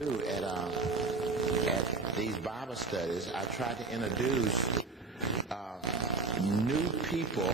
at uh, at these Bible studies, I try to introduce uh, new people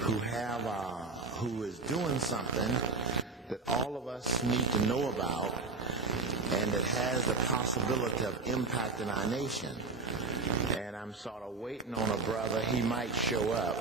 who have uh, who is doing something that all of us need to know about, and that has the possibility of impacting our nation. And I'm sort of waiting on a brother. He might show up,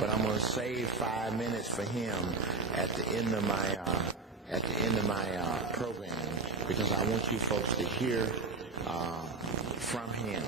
but I'm going to save five minutes for him at the end of my uh, at the end of my uh, program because I want you folks to hear uh, from him.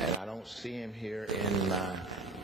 And I don't see him here in. Uh,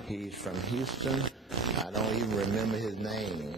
he's from Houston. I don't even remember his name,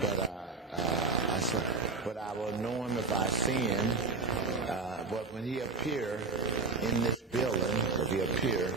but uh, uh, I said, but I will know him if I see him. Uh, but when he appear in this building, if he appear,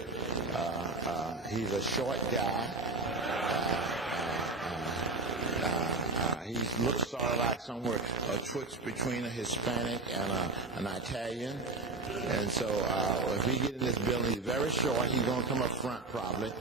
uh, he's a short guy. Uh, uh, uh, he looks sort of like somewhere a twitch between a Hispanic and a, an Italian. And so uh, if he get in this building, he's very short. He's going to come up front probably.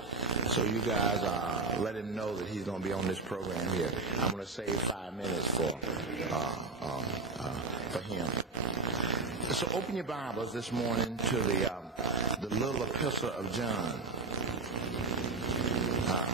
So you guys uh, let him know that he's going to be on this program here. I'm going to save five minutes for uh, uh, uh, for him. So open your Bibles this morning to the um, the little epistle of John. Uh,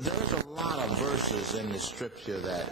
there's a lot of verses in the scripture that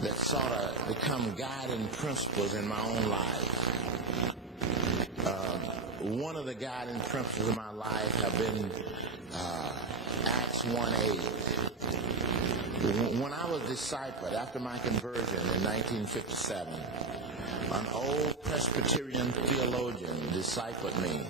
that sort of become guiding principles in my own life. Uh, one of the guiding principles of my life have been uh, Acts 1:8. When I was discipled after my conversion in 1957, an old Presbyterian theologian discipled me,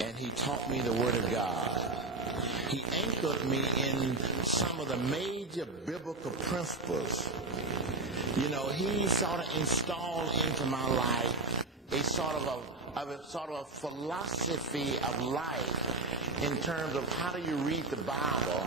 and he taught me the Word of God he anchored me in some of the major biblical principles. You know, he sort of installed into my life a sort of a, a sort of a philosophy of life in terms of how do you read the Bible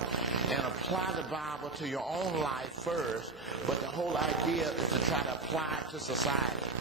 and apply the Bible to your own life first, but the whole idea is to try to apply it to society.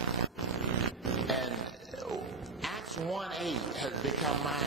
And Acts 1.8 has become my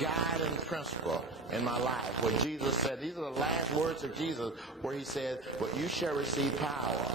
guiding principle in my life where Jesus said, these are the last words of Jesus where he said, but you shall receive power.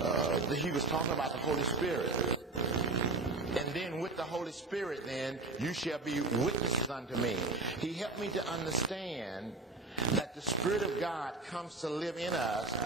Uh, he was talking about the Holy Spirit. And then with the Holy Spirit, then you shall be witnesses unto me. He helped me to understand that the Spirit of God comes to live in us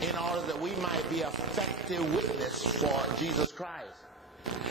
in order that we might be effective witness for Jesus Christ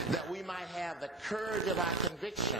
that we might have the courage of our conviction,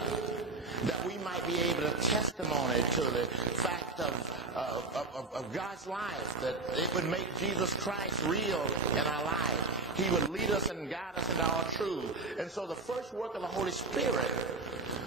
that we might be able to testimony to the fact of, of, of, God's life, that it would make Jesus Christ real in our life. He would lead us and guide us into all truth. And so the first work of the Holy Spirit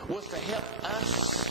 was to help us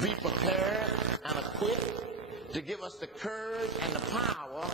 be prepared and equipped to give us the courage and the power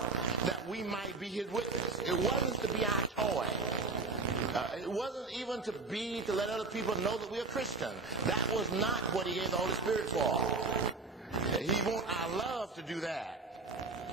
that we might be his witness. It wasn't to be our toy. Uh, it wasn't even to be to let other people know that we are Christian. That was not what he gave the Holy Spirit for. He want our love to do that.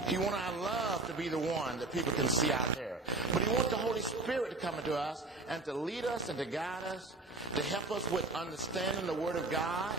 He want our love to be the one that people can see out there. But he wants the Holy Spirit to come into us and to lead us and to guide us, to help us with understanding the Word of God,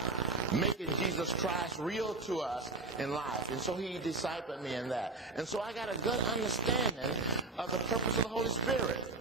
making Jesus Christ real to us in life. And so he discipled me in that. And so I got a good understanding of the purpose of the Holy Spirit.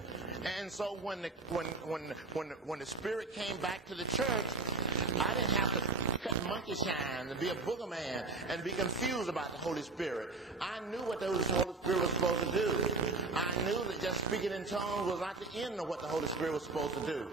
And so when the when when when when the Spirit came back to the church, I didn't have to cut monkey shine and be a boogeyman and be confused about the Holy Spirit. I knew what the Holy Spirit was supposed to do. I knew that just speaking in tongues was not the end of what the Holy Spirit was supposed to do.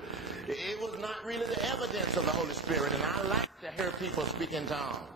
It was not really the evidence of the Holy Spirit, and I like to hear people speak in tongues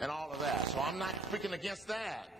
and all of that. So I'm not speaking against that.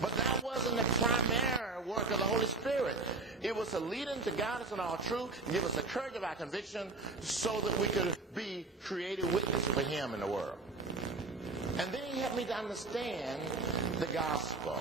But that wasn't the primary work of the Holy Spirit. It was to lead us to guide us in all truth, give us the courage of our conviction so that we could be creative witnesses for Him in the world. And then he helped me to understand the gospel,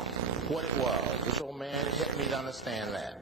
what it was. This old man helped me to understand that.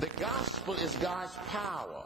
The gospel is God's power.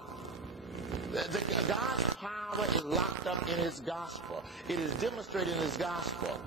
The, the, God's power is locked up in his gospel. It is demonstrated in his gospel.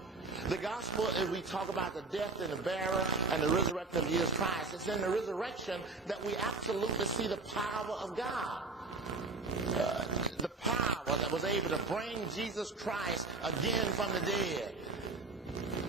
The gospel is we talk about the death and the burial and the resurrection of Jesus Christ. It's in the resurrection that we absolutely see the power of God. Uh, the power that was able to bring Jesus Christ again from the dead.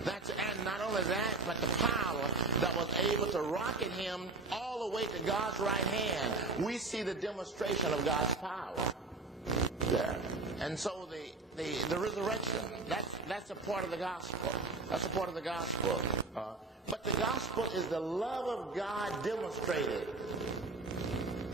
That's, and not only that, but the power that was able to rocket him all the way to God's right hand. We see the demonstration of God's power there. And so the, the, resurrection, that's, that's a part of the gospel. That's a part of the gospel. Uh, but the gospel is the love of God demonstrated.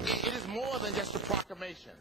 It, it is more than just a proclamation.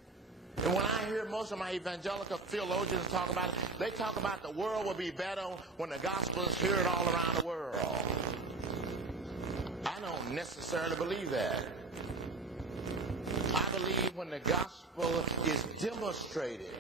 And when I hear most of my evangelical theologians talk about it, they talk about the world will be better when the gospel is heard all around the world. I don't necessarily believe that. I believe when the gospel is demonstrated,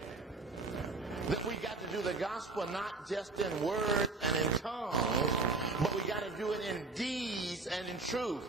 that we got to do the gospel not just in words and in tongues, but we got to do it in deeds and in truth.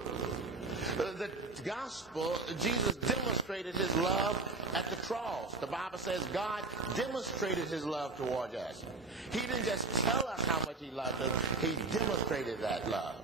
The gospel, Jesus demonstrated his love at the cross. The Bible says God demonstrated his love toward us. He didn't just tell us how much he loved us, he demonstrated that love.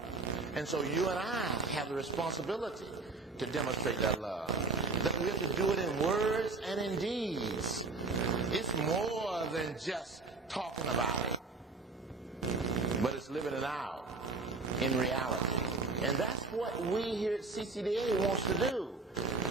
And so you and I have the responsibility to demonstrate that love. That we have to do it in words and in deeds. It's more than just talking about it, but it's living it out in reality. And that's what we here at CCDA wants to do.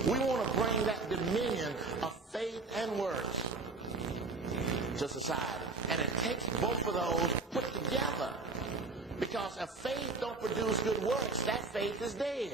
We want to bring that dominion of faith and works to society. And it takes both of those put together. Because if faith don't produce good works, that faith is dead.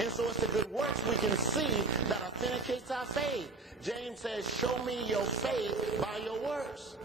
And so it's the good works we can see that authenticates our faith. James says, show me your faith by your works.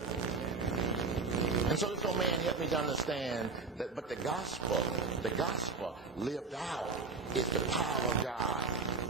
And so this old man helped me to understand that, but the gospel, the gospel lived out is the power of God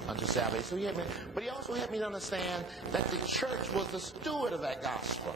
unto salvation. So he helped me, but he also helped me to understand that the church was the steward of that gospel.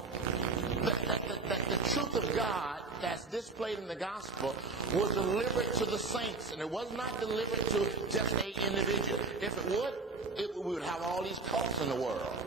That, that, that, that the truth of God that's displayed in the gospel was delivered to the saints, and it was not delivered to just a individual. If it would, it, we would have all these cults in the world.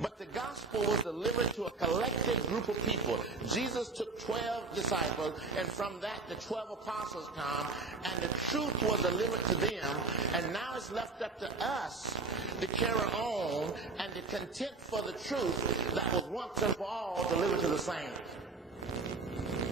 But the gospel was delivered to a collective group of people. Jesus took 12 disciples, and from that, the 12 apostles come, and the truth was delivered to them, and now it's left up to us to carry on and to contend for the truth that was once and for all delivered to the saints.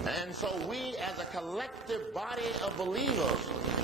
And so we, as a collective body of believers,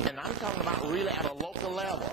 and I'm talking about really at a local level,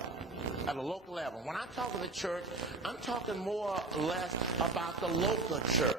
at a local level. When I talk of the church, I'm talking more or less about the local church,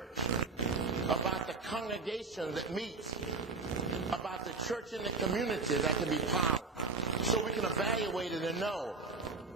about the congregation that meets, about the church in the community that can be powerful, so we can evaluate it and know.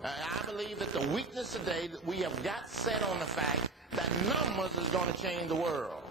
Uh, I believe that the weakness today that we have got set on the fact that numbers is going to change the world.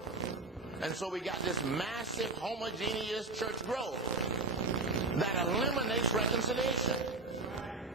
And so we got this massive homogeneous church growth that eliminates reconciliation.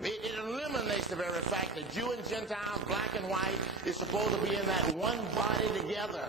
It, it, eliminates the very fact that Jew and Gentile, black and white, is supposed to be in that one body together.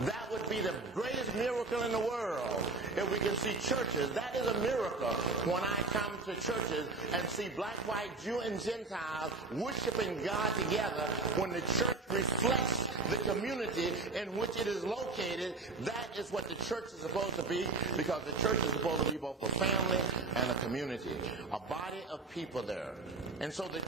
That would be the greatest miracle in the world if we can see churches. That is a miracle when I come to churches and see black, white, Jew, and Gentiles worshiping God together. When the church reflects the community in which it is located, that is what the church is supposed to be because the church is supposed to be both a family and a community, a body of people there. And so the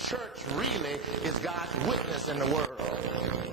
church really is God's witness in the world.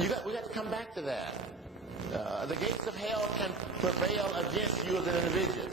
You got, we got to come back to that. Uh, the gates of hell can prevail against you as an individual.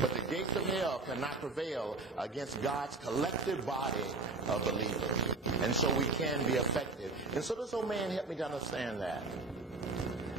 But the gates of hell cannot prevail against God's collective body of believers. And so we can be effective. And so this old man helped me to understand that.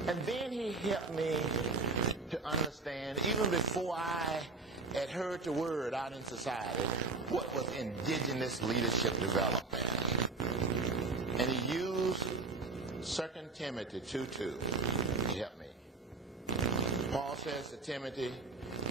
And then he helped me to understand, even before I had heard the word out in society, what was indigenous leadership development. And he used 2 Timothy 2 2. Help me. Paul says to Timothy,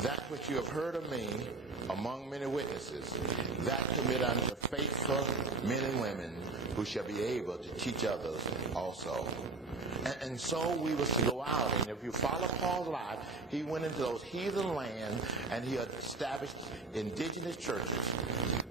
That which you have heard of me among many witnesses, that commit unto faithful men and women who shall be able to teach others also. And, and, so we was to go out, and if you follow Paul's life, he went into those heathen lands and he established indigenous churches.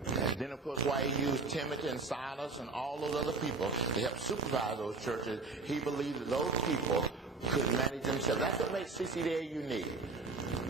And then, of course, why he used Timothy and Silas and all those other people to help supervise those churches, he believed that those people could manage themselves. That's what makes CCDA unique.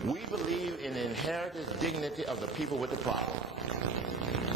We believe in the inherited dignity of the people with the problem.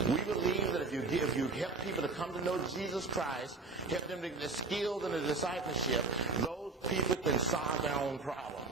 We believe that if you give, if you help people to come to know Jesus Christ, help them to get the skills and the discipleship, those people can solve their own problem.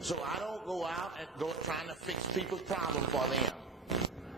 So I don't go out and go trying to fix people's problems for them.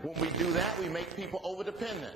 When we do that, we make people over-dependent.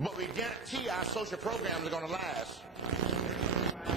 But we guarantee our social programs are going to last.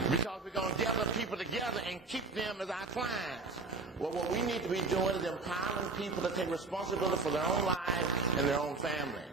Because we're going to gather people together and keep them as our clients. Well, what we need to be doing is empowering people to take responsibility for their own lives and their own family.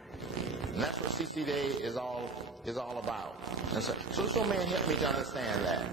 And that's what CCDA is all is all about. And so, so, so man helped me to understand that.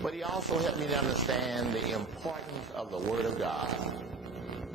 But he also helped me to understand the importance of the Word of God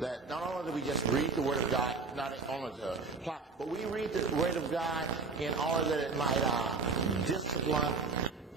that not only do we just read the Word of God, not only to apply, but we read the Word of God in order that it might uh, discipline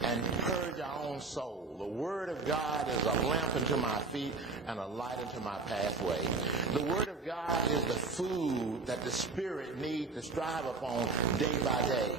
and purge our own soul. The Word of God is a lamp unto my feet and a light unto my pathway. The Word of God is the food that the Spirit needs to strive upon day by day.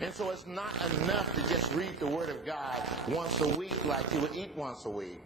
And so it's not enough to just read the Word of God once a week like you would eat once a week.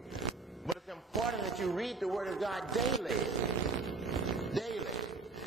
Important that you read the Word of God daily. Daily.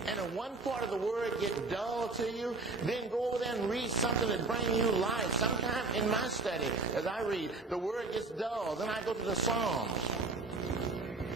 And if one part of the Word gets dull to you, then go over there and read something that brings you life. Sometimes in my study, as I read, the Word gets dull. Then I go to the Psalms.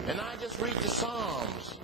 And I just read the Psalms.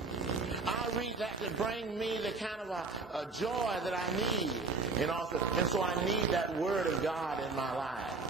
I read that to bring me the kind of a, a joy that I need. And so I need that Word of God in my life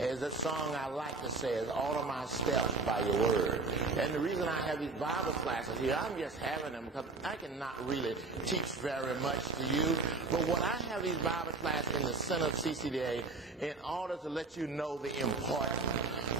as a song I like to say is order my steps by your word. And the reason I have these Bible classes here, I'm just having them because I cannot really teach very much to you. But what I have these Bible classes in the center of CCDA in order to let you know the importance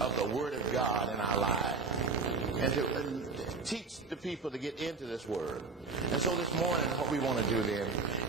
of the word of God in our lives. And to and teach the people to get into this word. And so this morning, what we want to do then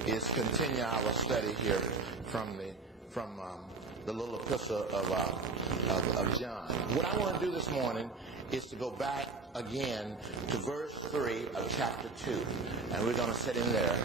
is continue our study here from the from um, the little epistle of, uh, of, of John. What I want to do this morning is to go back again to verse 3 of chapter 2. And we're going to sit in there.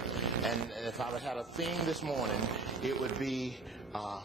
And, and if I had a theme this morning, it would be uh,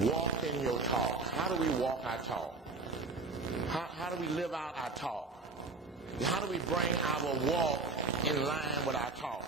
walk in your talk. How do we walk our talk? How, how do we live out our talk? How do we bring our walk in line with our talk?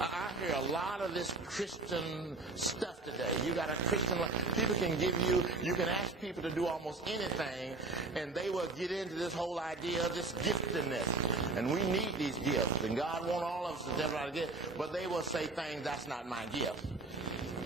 I hear a lot of this Christian stuff today. You got a Christian, life. people can give you, you can ask people to do almost anything, and they will get into this whole idea of this giftedness. And we need these gifts, and God wants all of us to develop a gift, but they will say things, that's not my gift.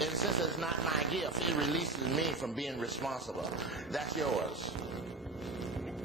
And since it's not my gift, it releases me from being responsible. That's yours.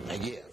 A gift.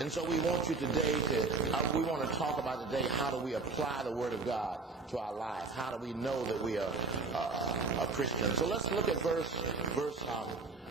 And so we want you today to, uh, we want to talk about today how do we apply the Word of God to our life? How do we know that we are uh, a Christian? So let's look at verse, verse um,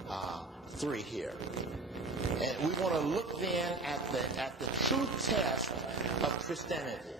uh, 3 here. And we want to look then at the, at the true test of Christianity.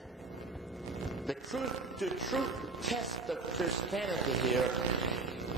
The true, the true test of Christianity here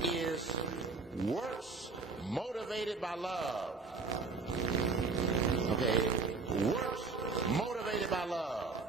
is works motivated by love. Okay, works motivated by love.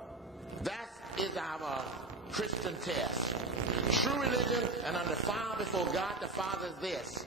That is our Christian test. True religion and undefiled before God the Father is this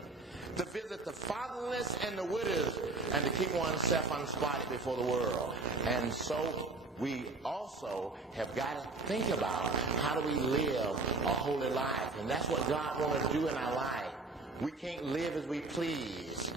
to visit the fatherless and the widows and to keep oneself unspotted before the world. And so we also have got to think about how do we live a holy life. And that's what God wants to do in our life. We can't live as we please.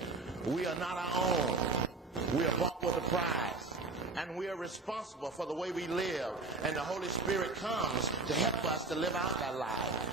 We are not our own. We are bought with a price and we are responsible for the way we live. And the Holy Spirit comes to help us to live out that life.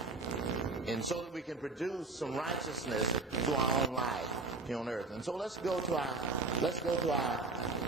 And so that we can produce some righteousness through our own life here on earth. And so let's go to our let's go to our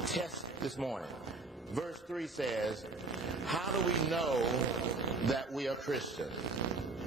test this morning. Verse 3 says, How do we know that we are Christians?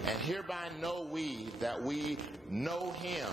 And hereby know we that we know him.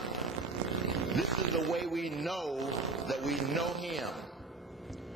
This is the way we know that we know him.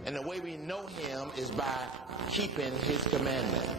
And the way we know him is by keeping his commandment.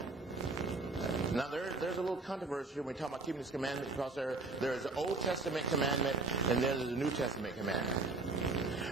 Now, there, there's a little controversy when we talk about keeping his commandment because there, there is an Old Testament commandment and there's a New Testament commandment.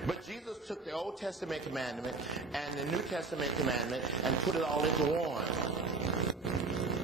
But Jesus took the Old Testament commandment and the New Testament commandment and put it all into one.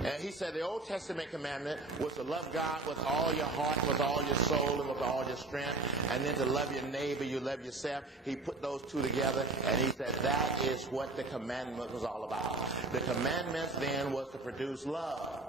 And he said the Old Testament commandment was to love God with all your heart, with all your soul, and with all your strength, and then to love your neighbor, you love yourself. He put those two together, and he said that is what the commandment was all about. The commandments then was to produce love.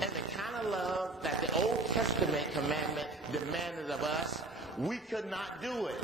And the kind of love that the Old Testament commandment demanded of us, we could not do it.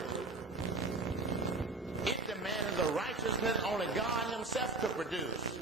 It demanded the righteousness only God himself could produce.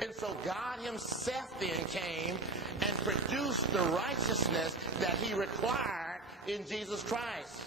And so God himself then came and produced the righteousness that he required in Jesus Christ.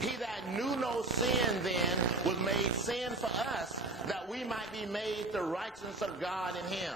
He that knew no sin then was made sin for us that we might be made the righteousness of God in him.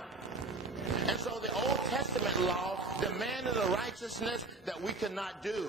And so the Old Testament law demanded a righteousness that we could not do.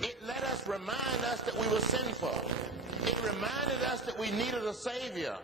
It let us remind us that we were sinful. It reminded us that we needed a Savior.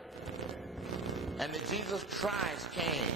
And that Jesus Christ came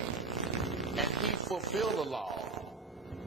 and he fulfilled the law.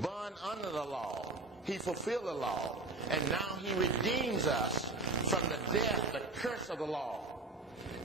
Born under the law. He fulfilled the law. And now he redeems us from the death, the curse of the law.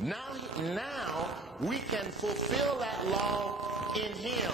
Now, now we can fulfill that law in him.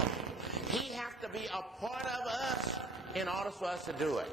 He has to be a part of us in order for us to do it.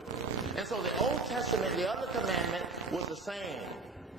And so the Old Testament, the other commandment was the same.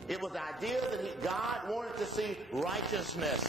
It was the idea that he, God wanted to see righteousness,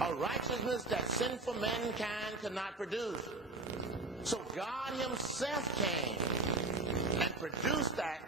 a righteousness that sinful mankind could not produce. So God himself came and produced that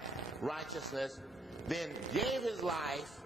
righteousness, then gave his life.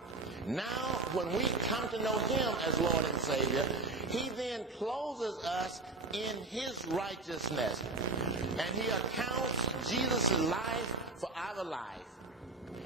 Now, when we come to know him as Lord and Savior, he then closes us in his righteousness. And he accounts Jesus' life for our life.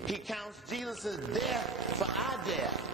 He counts Jesus' death for our death.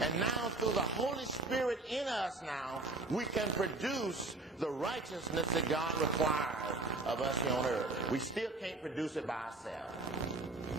And now through the Holy Spirit in us now, we can produce the righteousness that God requires of us here on earth. We still can't produce it by ourselves.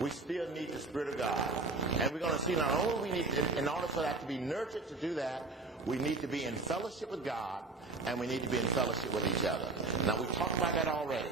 We still need the Spirit of God. And we're going to see not only we need, in order for that to be nurtured to do that, we need to be in fellowship with God and we need to be in fellowship with each other. Now we talked about that already.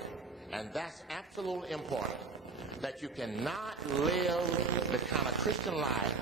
And that's absolutely important that you cannot live the kind of Christian life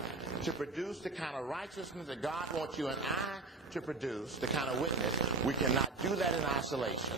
to produce the kind of righteousness that God wants you and I to produce, the kind of witness. We cannot do that in isolation.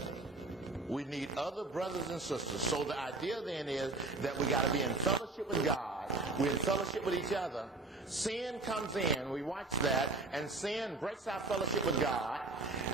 We need other brothers and sisters. So the idea then is that we got to be in fellowship with God. We're in fellowship with each other. Sin comes in, we watch that, and sin breaks our fellowship with God,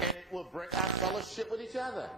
and it will break our fellowship with each other.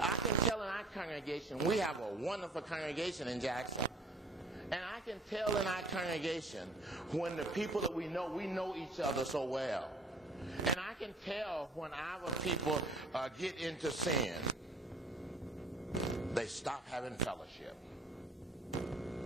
I can tell in our congregation, we have a wonderful congregation in Jackson. And I can tell in our congregation when the people that we know, we know each other so well. And I can tell when our people uh, get into sin, they stop having fellowship.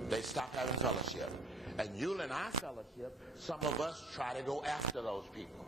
They stop having fellowship. And you and our fellowship, some of us try to go after those people.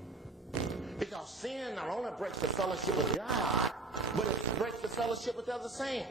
Because sin not only breaks the fellowship with God, but it breaks the fellowship with other saints.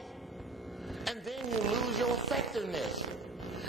And then you lose your effectiveness.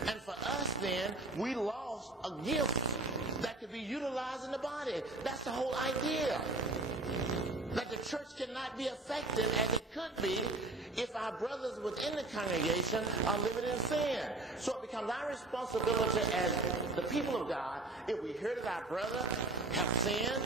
And for us then, we lost a gift that could be utilized in the body. That's the whole idea. That the church cannot be effective as it could be if our brothers within the congregation are living in sin. So it becomes our responsibility as the people of God, if we hear that our brother have sinned,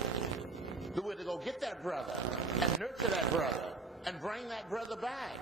that we're to go get that brother and nurture that brother and bring that brother back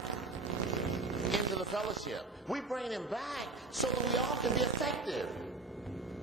into the fellowship. We bring him back so that we all can be effective.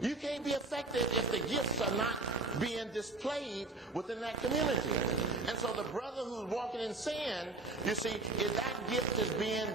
You can't be effective if the gifts are not being displayed within that community. And so the brother who's walking in sin, you see, if that gift is being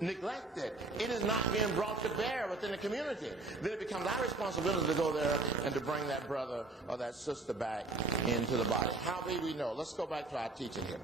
neglected, it is not being brought to bear within the community, then it becomes our responsibility to go there and to bring that brother or that sister back into the body. How do we know? Let's go back to our teaching here.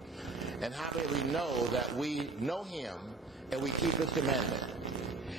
And how do we know that we know him and we keep his commandment?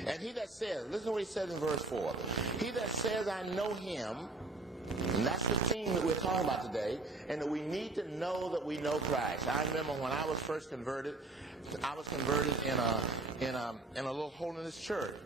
And he that says, listen to what he says in verse 4. He that says, I know him, and that's the theme that we're talking about today, and that we need to know that we know Christ. I remember when I was first converted, I was converted in a in a in a little holiness church.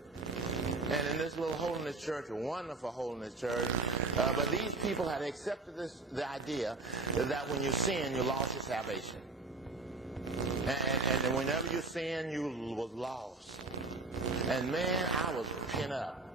And in this little holiness church, a wonderful holiness church, uh, but these people had accepted this the idea that when you sin, you lost your salvation. And, and, whenever you sin, you was lost. And man, I was pent up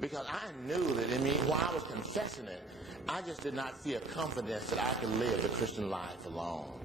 because I knew that in me, while I was confessing it, I just did not feel confidence that I could live the Christian life alone.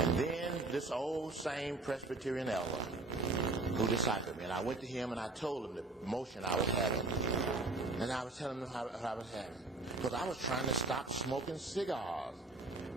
And then this old same Presbyterian elder who discipled me, and I went to him and I told him the motion I was having. And I was telling him how, how I was having. Because I was trying to stop smoking cigars.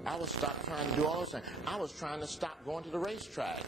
I was stop trying to do all those things. I was trying to stop going to the racetrack.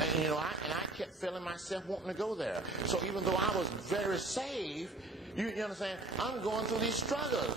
And you know, I and I kept feeling myself wanting to go there. So even though I was very saved, You, you understand? I'm going through these struggles.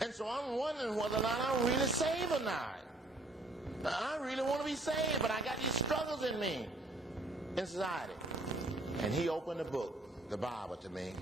And so I'm wondering whether or not I'm really saved or not. I really want to be saved, but I got these struggles in me, in society. And he opened the book, the Bible, to me,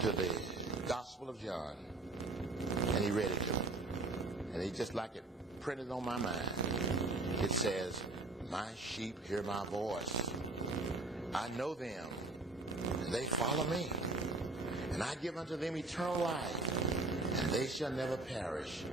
to the Gospel of John, and he read it to me. And he just like it printed on my mind. It says, My sheep hear my voice. I know them, and they follow me. And I give unto them eternal life, and they shall never perish,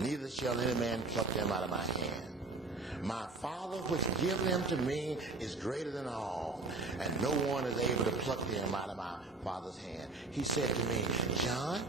neither shall any man pluck them out of my hand. My Father which give them to me is greater than all, and no one is able to pluck them out of my Father's hand. He said to me, John,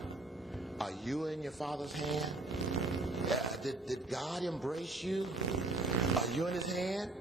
are you in your Father's hand? Uh, did, did God embrace you? Are you in his hand?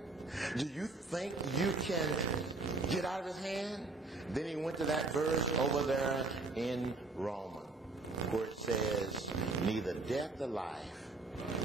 Do you think you can get out of his hand? Then he went to that verse over there in Romans where it says, neither death nor life,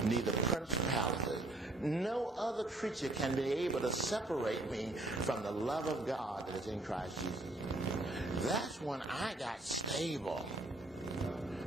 neither principality, no other creature can be able to separate me from the love of God that is in Christ Jesus. That's when I got stable.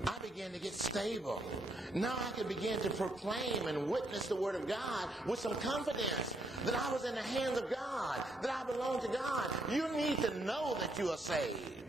I began to get stable. Now I could begin to proclaim and witness the Word of God with some confidence that I was in the hands of God, that I belong to God. You need to know that you are saved.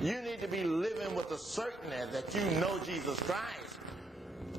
You need to be living with the certainty that you know Jesus Christ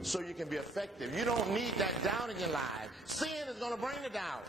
so you can be effective. You don't need that doubt in your life. Sin is going to bring the doubt.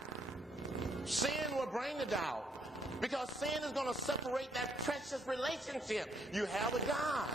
Sin will bring the doubt. Because sin is going to separate that precious relationship you have with God.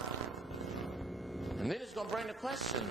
And then it's going to bring the question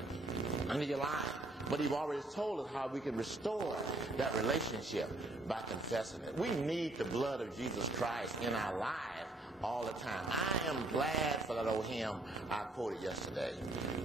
into your life. But you've already told us how we can restore that relationship by confessing it. We need the blood of Jesus Christ in our lives all the time. I am glad for that old hymn I quoted yesterday.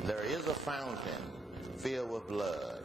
There is a fountain filled with blood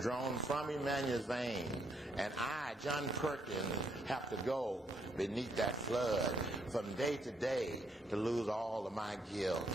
drawn from Emmanuel's vein. And I, John Perkins, have to go beneath that flood from day to day to lose all of my guilt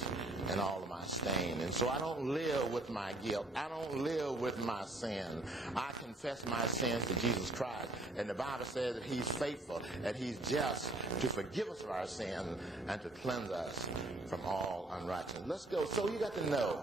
and all of my stain. And so I don't live with my guilt. I don't live with my sin. I confess my sins to Jesus Christ. And the Bible says that he's faithful and he's just to forgive us of our sins and to cleanse us from all unrighteousness. Let's go. So you got to know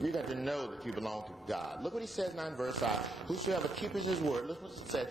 you got to know that you belong to God. Look what he says now in verse 5. Whosoever keepeth his word, look what it said.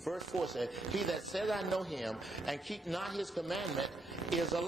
Verse 4 says, He that says, I know him, and keep not his commandment, is a.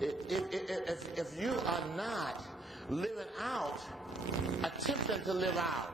If, if, if, if you are not living out, attempting to live out,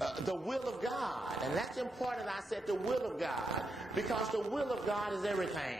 uh, the will of God, and that's important, I said the will of God, because the will of God is everything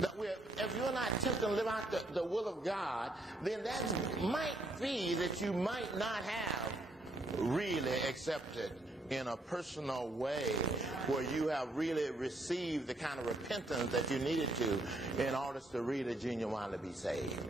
that we're, if you're not attempting to live out the, the will of God, then that might be that you might not have really accepted in a personal way where you have really received the kind of repentance that you needed to in order to really genuinely be saved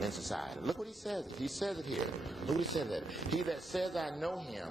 in society. Look what he says. He says it here. Look what he says that. He that says I know him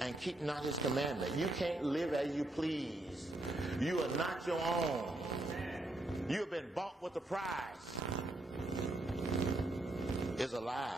and keep not his commandment. You can't live as you please. You are not your own. You have been bought with a price. Is a lie.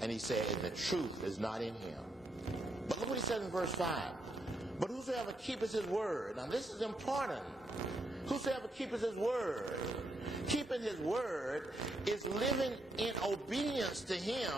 And he said, and the truth is not in him. But look what he says in verse 5. But whosoever keepeth his word. Now this is important. Whosoever keepeth his word. Keeping his word is living in obedience to him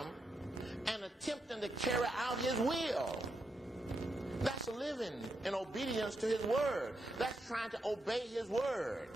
and attempting to carry out his will. That's living in obedience to his word. That's trying to obey his word.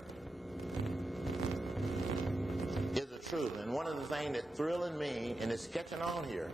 Truth. And one of the things that's thrilling me, and it's catching on here,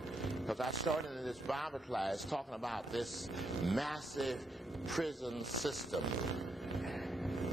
because I started in this Bible class talking about this massive prison system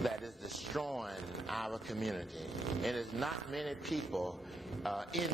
that is destroying our community. And it's not many people uh, in,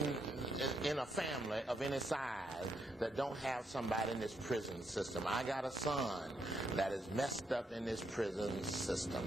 in a family of any size that don't have somebody in this prison system. I got a son that is messed up in this prison system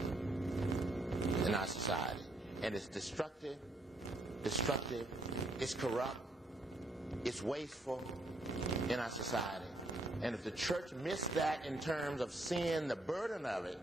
in our society. And it's destructive destructive, it's corrupt, it's wasteful in our society. And if the church missed that in terms of seeing the burden of it,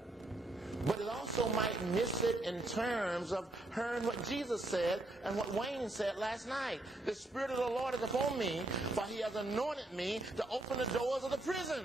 but it also might miss it in terms of hearing what Jesus said and what Wayne said last night. The Spirit of the Lord is upon me, for he has anointed me to open the doors of the prison.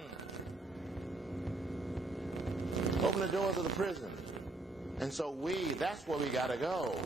Open the doors of the prison. And so we, that's where we got to go.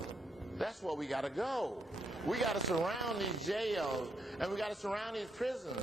That's where we got to go. We got to surround these jails and we got to surround these prisons.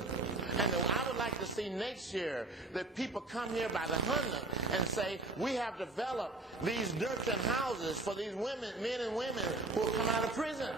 And I would like to see next year that people come here by the hundred and say, we have developed these nurturing houses for these women, men and women who will come out of prison.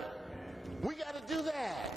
We got to do that.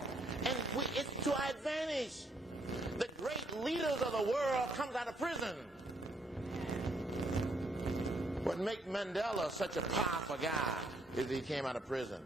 And we, it's to our advantage. The great leaders of the world comes out of prison. What makes Mandela such a powerful guy is he came out of prison.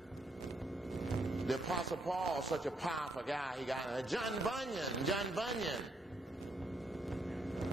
The Apostle Paul, such a powerful guy, he got John Bunyan, John Bunyan,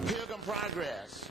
Pilgrim Progress,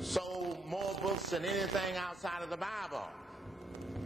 sold more books than anything outside of the Bible.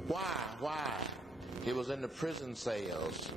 Why? Why? It was in the prison cells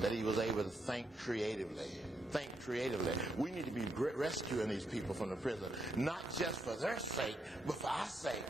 that he was able to think creatively. Think creatively. We need to be rescuing these people from the prison, not just for their sake, but for our sake.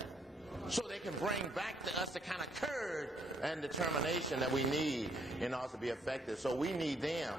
So they can bring back to us the kind of courage and determination that we need in order to be effective. So we need them.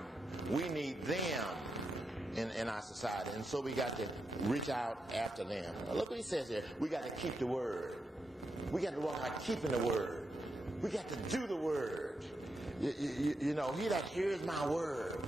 We need them in, in our society. And so we got to reach out after them. Look what he says here. We got to keep the word. We got to walk out keeping the word. We got to do the word. You, you, you know, he that hears my word.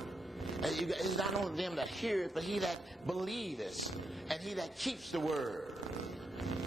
It's not only them that hear it, but he that believeth, and he that keeps the word.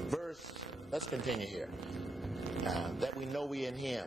Verse, let's continue here. Uh, that we know we in him.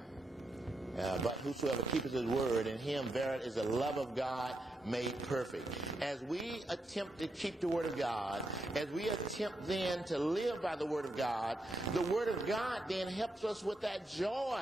Uh, but whosoever keepeth his word, in him verily is the love of God made perfect. As we attempt to keep the Word of God, as we attempt then to live by the Word of God, the Word of God then helps us with that joy.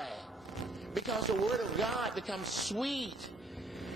Because the Word of God becomes sweet.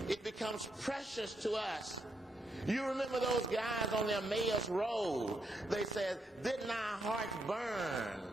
It becomes precious to us. You remember those guys on the Emmaus Road? They said, Didn't our hearts burn?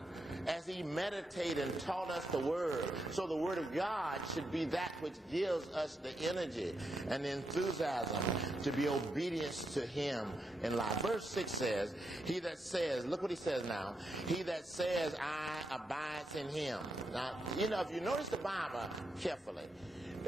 as he meditated and taught us the word. So the word of God should be that which gives us the energy and the enthusiasm to be obedience to him in life. Verse 6 says, He that says, look what he says now, he that says, I abides in him. Now, you know, if you notice the Bible carefully,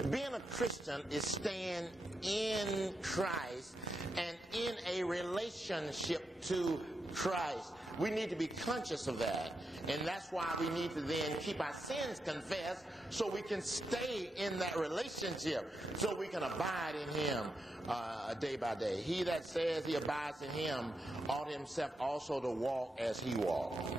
being a Christian is staying in Christ and in a relationship to Christ. We need to be conscious of that. And that's why we need to then keep our sins confessed so we can stay in that relationship, so we can abide in Him uh, day by day. He that says he abides in Him ought himself also to walk as He walked.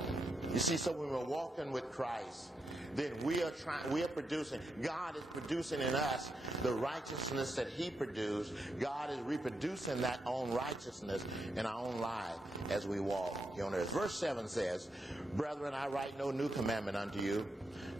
You see, so when we're walking with Christ, then we are trying we are producing. God is producing in us the righteousness that he produced. God is reproducing that own righteousness in our own life as we walk here on earth. Verse 7 says brethren i write no new commandment unto you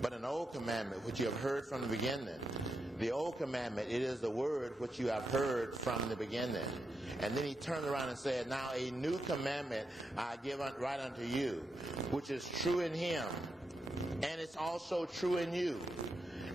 but an old commandment which you have heard from the beginning. The old commandment it is the word which you have heard from the beginning. And then he turned around and said, Now a new commandment I give right unto you, which is true in him and it's also true in you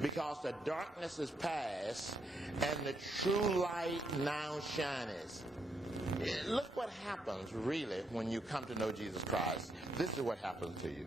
because the darkness is past and the true light now shines. Look what happens really when you come to know Jesus Christ. This is what happens to you.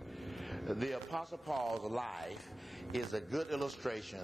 The Apostle Paul's life is a good illustration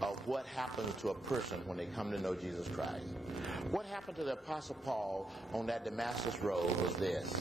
of what happens to a person when they come to know Jesus Christ. What happened to the Apostle Paul on that Damascus road was this.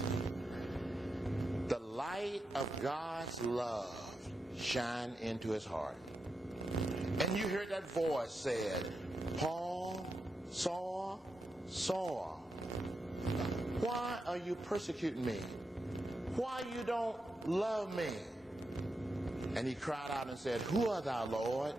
The light of God's love shine into his heart. And you hear that voice said, Paul, Saul, Saul, why are you persecuting me? Why you don't love me? And he cried out and said, Who art thou, Lord?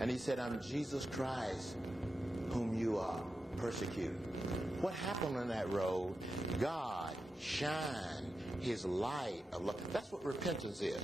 And he said, I'm Jesus Christ, whom you are persecuting. What happened on that road? God shined his light. That's what repentance is.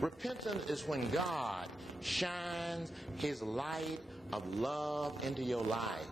Repentance is when God shines his light of love into your life.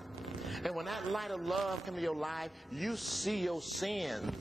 And when that light of love comes into your life, you see your sins.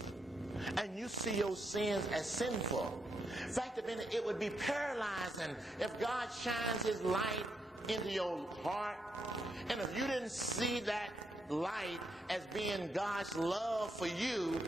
And you see your sins as sinful. In fact, it would be paralyzing if God shines his light into your heart. And if you didn't see that light as being God's love for you,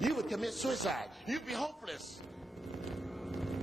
you would commit suicide. You'd be hopeless.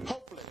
Hopeless.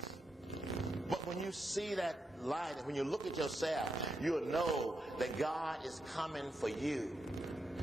But when you see that light and when you look at yourself, you'll know that God is coming for you,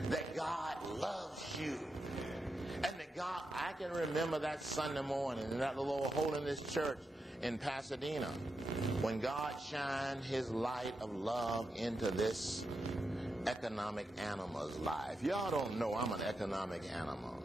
that God loves you. And that God, I can remember that Sunday morning in that little old this church in Pasadena when God shined his light of love into this economic animal's life. Y'all don't know I'm an economic animal.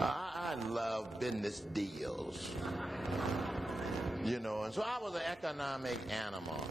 I, I love business deals. You know, and so I was an economic animal.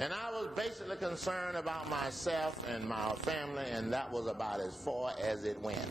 And I was basically concerned about myself and my family, and that was about as far as it went.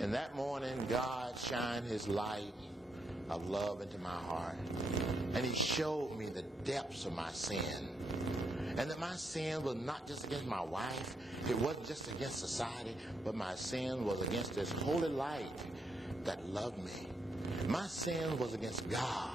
And that morning, God shined his light of love into my heart. And he showed me the depths of my sin. And that my sin was not just against my wife, it wasn't just against society, but my sin was against this holy light that loved me. My sin was against God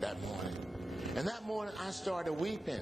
that morning. And that morning I started weeping.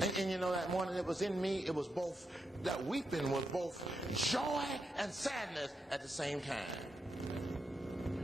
And, and, you know, that morning it was in me, it was both, that weeping was both joy and sadness at the same time.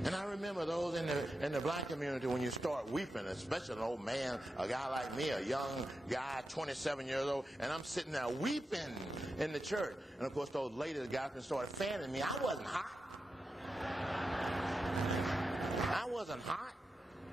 And I remember those in the in the black community when you start weeping, especially an old man, a guy like me, a young guy, 27 years old, and I'm sitting there weeping in the church. And of course, those ladies got up and started fanning me. I wasn't hot. I wasn't hot.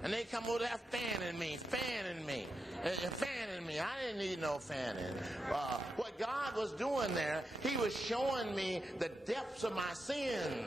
And they come over there fanning me, fanning me, and, fanning me. I didn't need no fanning. Uh, what God was doing there, He was showing me the depths of my sin.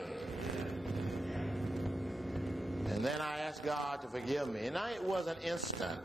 And then I asked God to forgive me. And I, it was an instant.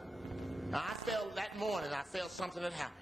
Now, I felt that morning, I felt something had happened.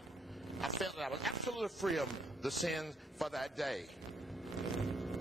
I felt that I was absolutely free of the sins for that day.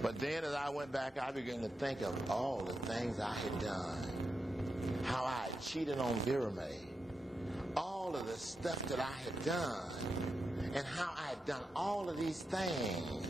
But then as I went back, I began to think of all the things I had done. How I had cheated on Vera Mae. All of the stuff that I had done. And how I had done all of these things.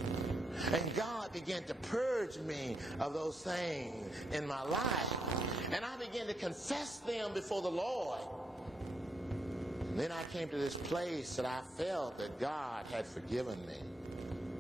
And God began to purge me of those things in my life. And I began to confess them before the Lord. And then I came to this place that I felt that God had forgiven me,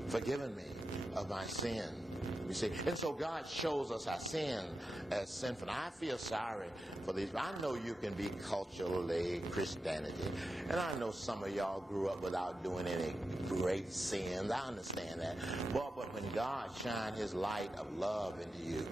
forgiven me of my sin. You see, and so God shows us our sin as sinful. I feel sorry for these. I know you can be culturally Christianity, and I know some of y'all grew up without doing any great sins. I understand that. But, but when God shines His light of love into you,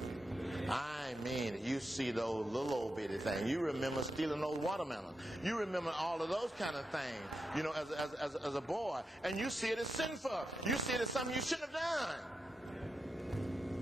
I mean, you see those little old bitty things. You remember stealing those watermelons. You remember all of those kind of things, you know, as, as, as, as a boy. And you see it as sinful. You see it as something you shouldn't have done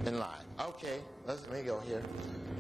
in life. Okay, let me go here.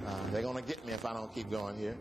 Uh, they're going to get me if I don't keep going here.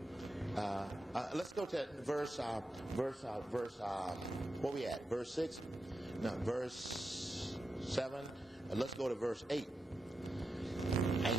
Uh, uh, let's go to verse, uh, verse, uh, verse, uh, what we at? Verse 6? No, verse 7. let's go to verse 8.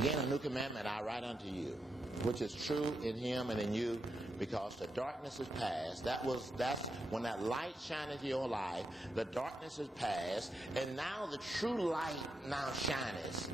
Again, a new commandment I write unto you, which is true in him and in you, because the darkness is past. That was that's when that light shined into your life. The darkness is past, and now the true light now shines.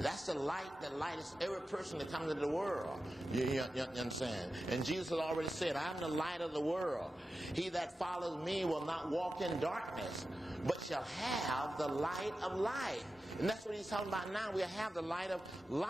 That's the light that lights every person that comes into the world. You, you, you, understand? And Jesus has already said, I'm the light of the world. He that follows me will not walk in darkness, but shall have the light of life. And that's what he's talking about now. We have the light of life.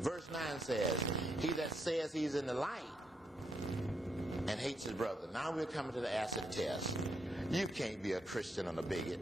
Verse 9 says, He that says he's in the light and hates his brother. Now we're coming to the acid test. You can't be a Christian and a bigot.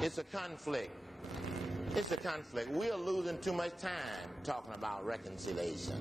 It's a conflict. It's a conflict. We are losing too much time talking about reconciliation.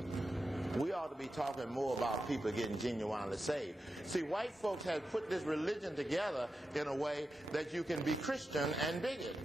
We ought to be talking more about people getting genuinely saved. See, white folks have put this religion together in a way that you can be Christian and bigot.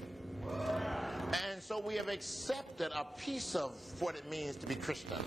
And so we have accepted a piece of what it means to be Christian.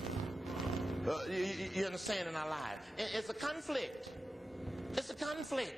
Uh, you, you, understand in our lives? It's a conflict. It's a conflict.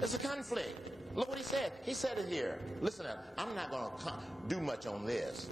It's a conflict. Look what he said. He said it here. Listen, I'm not going to do much on this.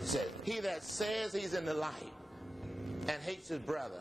He said, He that says he's in the light and hates his brother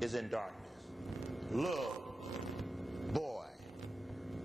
is in darkness. Look, boy,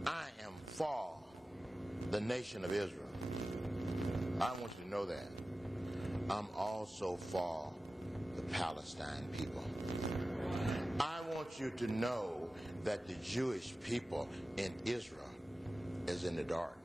I am for the nation of Israel. I want you to know that. I'm also for the Palestine people. I want you to know that the Jewish people in Israel is in the dark.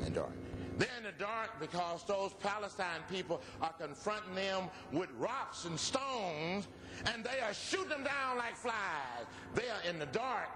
In the dark. They're in the dark because those Palestine people are confronting them with rocks and stones, and they are shooting them down like flies. They are in the dark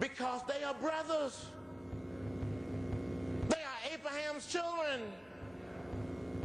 because they are brothers. They are Abraham's children.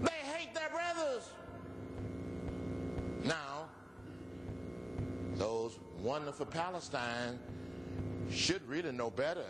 They hate their brothers. Now, those wonderful Palestine should really know better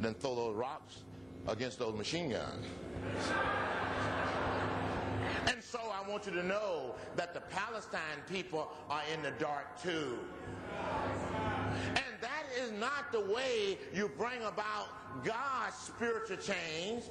than throw those rocks against those machine guns. And so I want you to know that the Palestine people are in the dark too. And that is not the way you bring about God's spiritual change.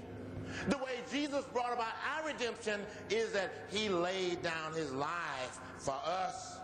The way Jesus brought about our redemption is that he laid down his life for us.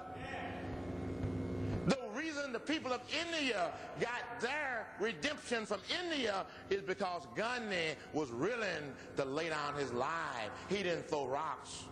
The reason the people of India got their redemption from India is because Gandhi was willing to lay down his life. He didn't throw rocks.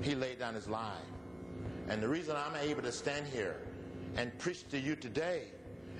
He laid down his life. And the reason I'm able to stand here and preach to you today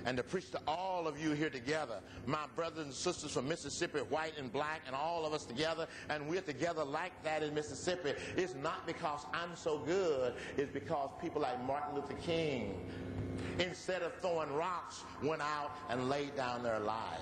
and to preach to all of you here together, my brothers and sisters from Mississippi, white and black, and all of us together, and we're together like that in Mississippi. It's not because I'm so good, it's because people like Martin Luther King, instead of throwing rocks, went out and laid down their life.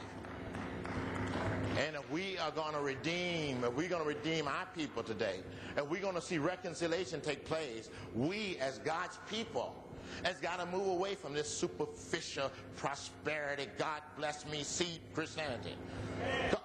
And if we are going to redeem, if we're going to redeem our people today, and we're going to see reconciliation take place, we as God's people has got to move away from this superficial prosperity, God bless me, seed Christianity.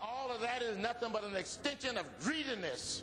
all of that is nothing but an extension of greediness.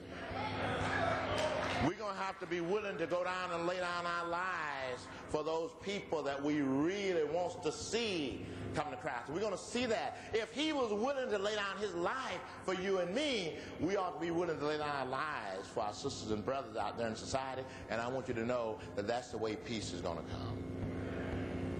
We're going to have to be willing to go down and lay down our lives for those people that we really want to see come to Christ. We're going to see that. If he was willing to lay down his life for you and me, we ought to be willing to lay down our lives for our sisters and brothers out there in society. And I want you to know that that's the way peace is going to come.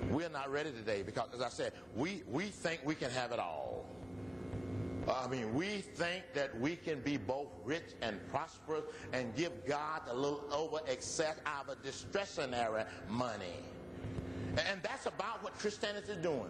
We're not ready today because, as I said, we, we think we can have it all. I mean, we think that we can be both rich and prosperous and give God a little over excess our discretionary money. And that's about what Christianity is doing.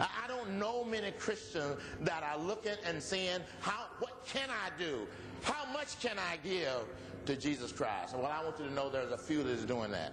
I don't know many Christians that are looking and saying, how, what can I do? How much can I give to Jesus Christ? Well, I want you to know there's a few that is doing that.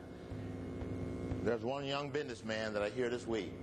There's one young businessman that I hear this week,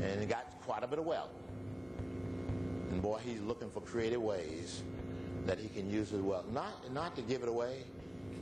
and he got quite a bit of wealth. And boy, he's looking for creative ways that he can use his wealth. Not, not to give it away.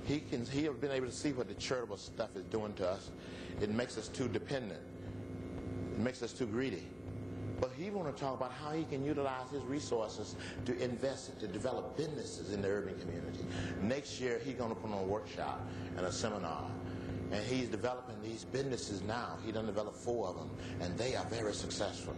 He can, he has been able to see what the charitable stuff is doing to us. It makes us too dependent. It makes us too greedy. But he want to talk about how he can utilize his resources to invest, to develop businesses in the urban community. Next year, he's going to put on a workshop and a seminar. And he's developing these businesses now. He done developed four of them, and they are very successful.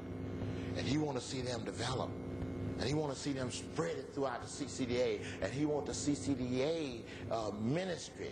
And he want to see them develop. And he want to see them spread it throughout the CCDA. And he want the CCDA uh, ministry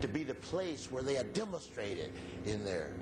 to be the place where they are demonstrated in there,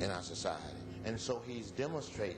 in our society. And so he's demonstrating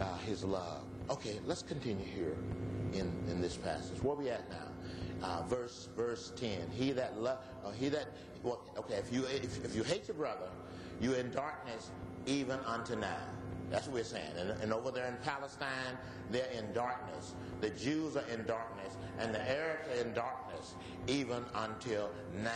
uh, his love. Okay, let's continue here in, in this passage. Where we at now? Uh, verse verse 10. He that love, uh, he that, well, okay, if you, if, if you hate your brother, you're in darkness even unto now. That's what we're saying. And, and, over there in Palestine, they're in darkness. The Jews are in darkness, and the Arabs are in darkness, even until now.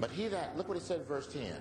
But he that, look what it said verse 10.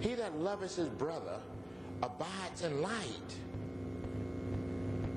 He that loveth his brother abides in light,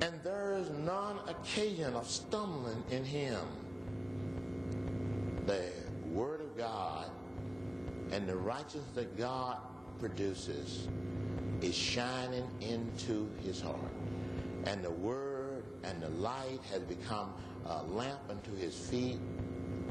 and there is none occasion of stumbling in him. The word of God and the righteousness that God produces is shining into his heart. And the word and the light has become a lamp unto his feet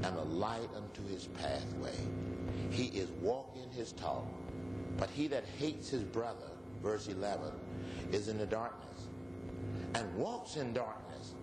and a light unto his pathway. He is walking his talk. But he that hates his brother, verse 11, is in the darkness and walks in darkness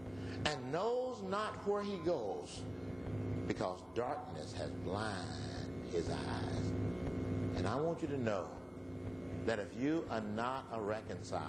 and knows not where he goes because darkness has blinded his eyes. And I want you to know that if you are not a reconciler,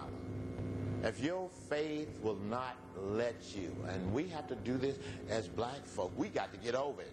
if your faith will not let you, and we have to do this as black folk, we got to get over it.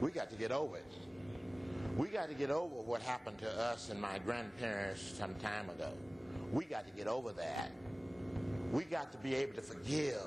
We got to get over it. We got to get over what happened to us and my grandparents some time ago. We got to get over that. We got to be able to forgive.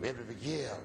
Be able to forgive.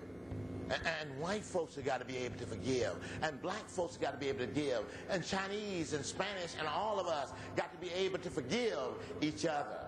And, white folks have got to be able to forgive. And black folks have got to be able to give. And Chinese and Spanish and all of us got to be able to forgive each other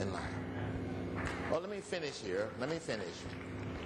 in life. Well, let me finish here. Let me finish.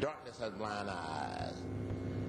Darkness has blind eyes.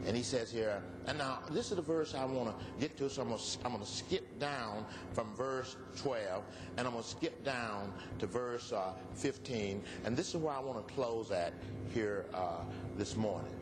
And he says here, and now this is the verse I want to get to, so I'm going to, I'm to skip down from verse 12, and I'm going to skip down to verse uh, 15. And this is where I want to close at here uh, this morning.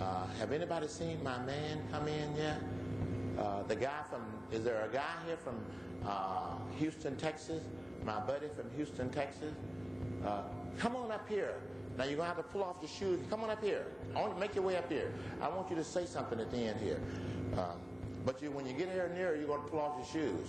Uh, have anybody seen my man come in yet? Uh, the guy from, is there a guy here from uh, Houston, Texas? My buddy from Houston, Texas? Uh, come on up here. Now you're to have to pull off your shoes. Come on up here. I want you to make your way up here. I want you to say something at the end here. Uh, but you, when you get here near, you're to pull off your shoes.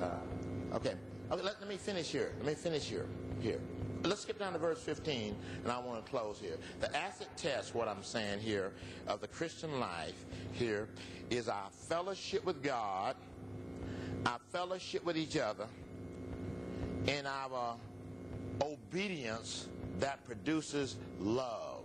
Uh, okay. Okay. Let, let me finish here. Let me finish here. Here. Let's skip down to verse 15, and I want to close here. The acid test, what I'm saying here, of the Christian life here, is our fellowship with God, our fellowship with each other, and our obedience that produces love.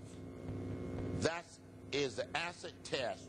That is the acid test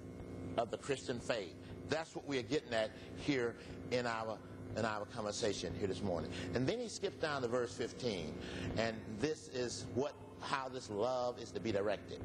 of the Christian faith. That's what we are getting at here in our in our conversation here this morning. And then he skips down to verse 15, and this is what how this love is to be directed.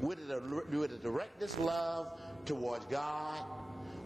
We're to, we're to direct this love towards God.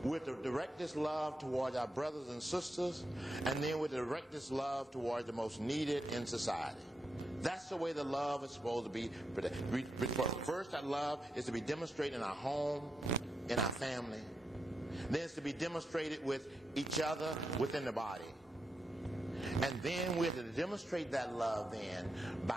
We're to direct this love towards our brothers and sisters, and then to direct this love towards the most needed in society. That's the way the love is supposed to be. First, that love is to be demonstrated in our home, in our family. Then it's to be demonstrated with each other within the body. And then we're to demonstrate that love then by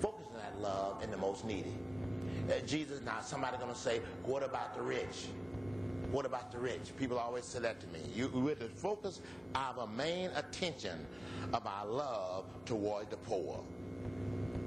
focusing that love in the most needy. Uh, Jesus, now somebody going to say, what about the rich? What about the rich? People always say that to me. You, we're to focus our main attention of our love toward the poor.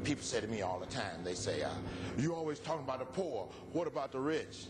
People say to me all the time, they say, uh, you always talking about the poor. What about the rich?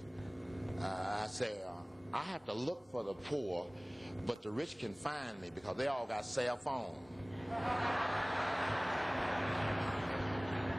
Uh, I say, uh, I have to look for the poor, but the rich can find me because they all got cell phones.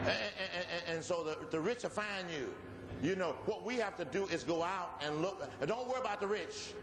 and, and, and, and, so the, the rich will find you. You know, what we have to do is go out and look. Don't worry about the rich.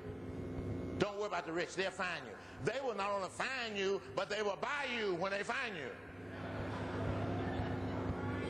Don't worry about the rich. They'll find you. They will not only find you, but they will buy you when they find you.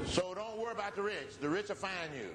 So don't worry about the rich. The rich will find you.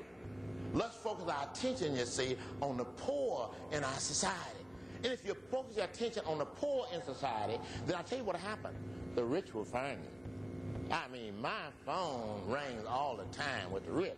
Let's focus our attention, you see, on the poor in our society. And if you focus your attention on the poor in society, then I'll tell you what happened. The rich will find you. I mean, my phone rings all the time with the rich.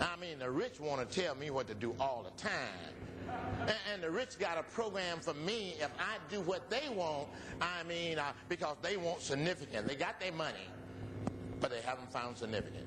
I mean, the rich want to tell me what to do all the time. And, and, the rich got a program for me if I do what they want, I mean, uh, because they want significant. They got their money, but they haven't found significant.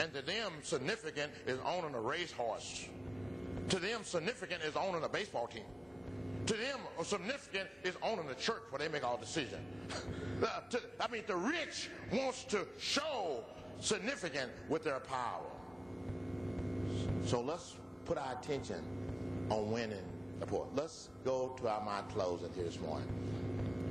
And to them, significant is owning a racehorse. To them, significant is owning a baseball team. To them, significant is owning a church where they make all decisions. uh, I mean, the rich wants to show significant with their power. So let's put our attention on winning the poor. Let's go to our mind closing here this morning.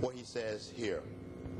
What he says here,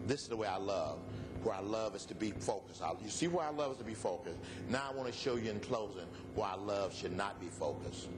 this is the way I love. Where I love is to be focused. You see where I love is to be focused. Now I want to show you in closing why I love should not be focused.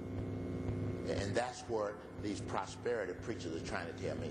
And that's what these prosperity preachers are trying to tell me.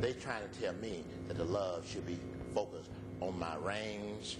They're trying to tell me that the love should be focused on my rings,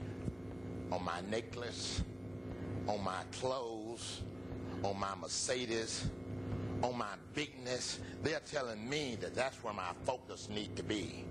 on my necklace, on my clothes, on my Mercedes, on my bigness. They're telling me that that's where my focus need to be.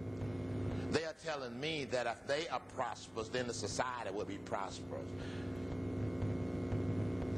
They are telling me that if they are prosperous, then the society will be prosperous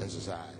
in society.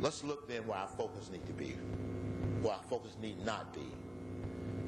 Let's look then where our focus need to be, where our focus need not be.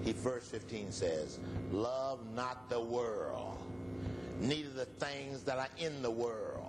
He verse 15 says, Love not the world, neither the things that are in the world.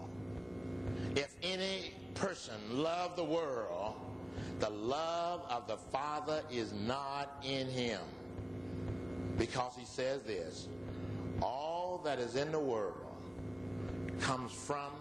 If any person love the world, the love of the Father is not in him. Because he says this all that is in the world comes from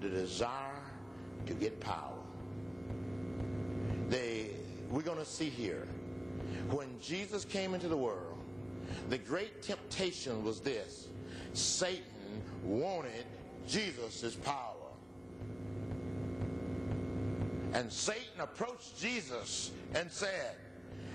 the desire to get power. They, we're going to see here when Jesus came into the world, the great temptation was this Satan wanted Jesus' power. And Satan approached Jesus and said,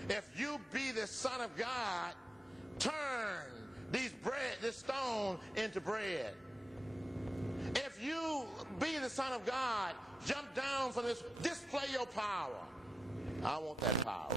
If you be the Son of God, turn these bread, this stone into bread. If you be the Son of God, jump down from this, display your power. I want that power.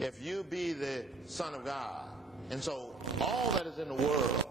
If you be the Son of God. And so all that is in the world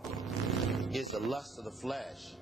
is the lust of the flesh,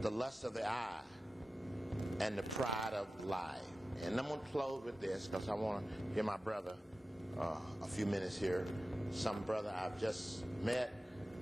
the lust of the eye, and the pride of life. And I'm going to close with this because I want to give my brother uh, a few minutes here. Some brother I've just met.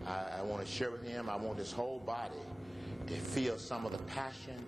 I, I want to share with him. I want his whole body to feel some of the passion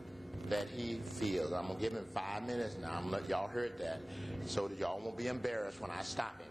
that he feels. I'm going to give him five minutes now. I'm gonna let y'all heard that so that y'all won't be embarrassed when I stop him.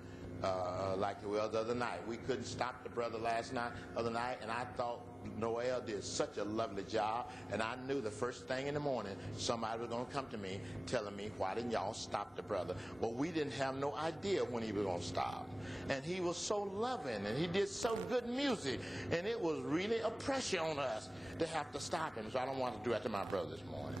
Uh, like it was the other night. We couldn't stop the brother last night, other night, and I thought Noel did such a lovely job, and I knew the first thing in the morning somebody was going to come to me telling me, why didn't y'all stop the brother? Well, we didn't have no idea when he was going to stop. And he was so loving, and he did so good music, and it was really a pressure on us to have to stop him. So I don't want to do that to my brother this morning.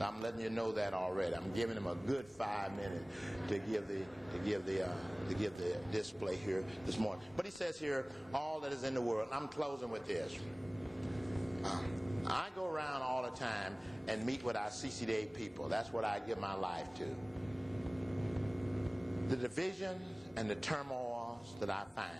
I'm letting you know that already. I'm giving him a good five minutes to give the to give the uh, to give the display here this morning. But he says here, all that is in the world. I'm closing with this. I go around all the time and meet with our CCDA people. That's what I give my life to. The divisions and the turmoils that I find.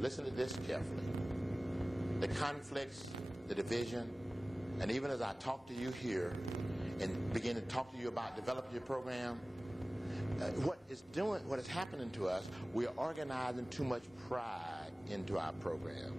Listen to this carefully. The conflicts, the division, and even as I talk to you here and begin to talk to you about developing your program, uh, what is doing, what is happening to us, we are organizing too much pride into our program.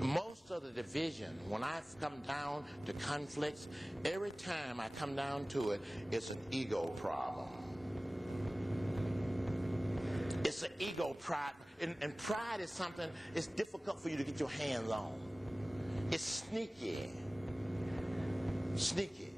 Most of the division, when I come down to conflicts, every time I come down to it, it's an ego problem. It's an ego pride. And, and pride is something it's difficult for you to get your hands on. It's sneaky. Sneaky.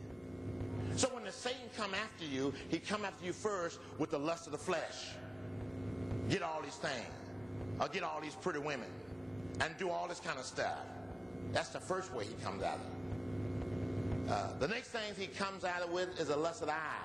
So when the Satan come after you, he come after you first with the lust of the flesh. Get all these things. Or get all these pretty women. And do all this kind of stuff. That's the first way he comes at it. Uh, the next thing he comes at it with is a lust of the eye.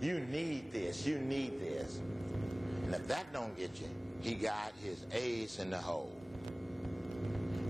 You need this. You need this. And if that don't get you, he got his ace in the hole.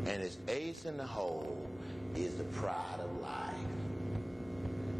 And his ace in the hole is the pride of life.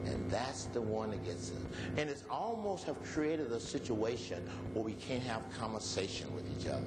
And that's the one that gets us. And it's almost have created a situation where we can't have conversation with each other.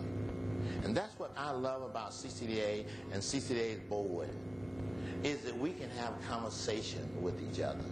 And that's what I love about CCDA and CCDA's board, is that we can have conversation with each other.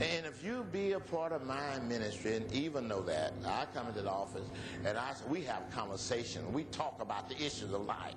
And if you be a part of my ministry, and even know that, I come into the office and I we have conversation. We talk about the issues of life.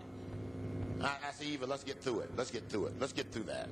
Mm. I, I say, Eva, let's get through it. Let's get through it. Let's get through that.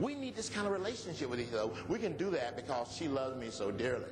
We need this kind of relationship with each other. We can do that because she loves me so dearly.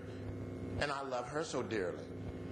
And I love her so dearly.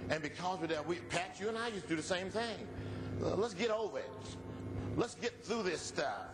And because of that, we, Pat, you and I used to do the same thing. Let's get over it. Let's get through this stuff.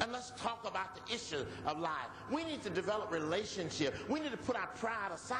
And let's talk about the issue of life. We need to develop relationship. We need to put our pride aside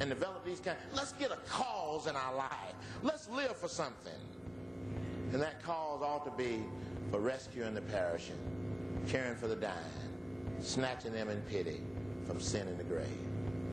and develop these kind. Let's get a cause in our life. Let's live for something. And that cause ought to be for rescuing the perishing, caring for the dying, snatching them in pity from sin and the grave.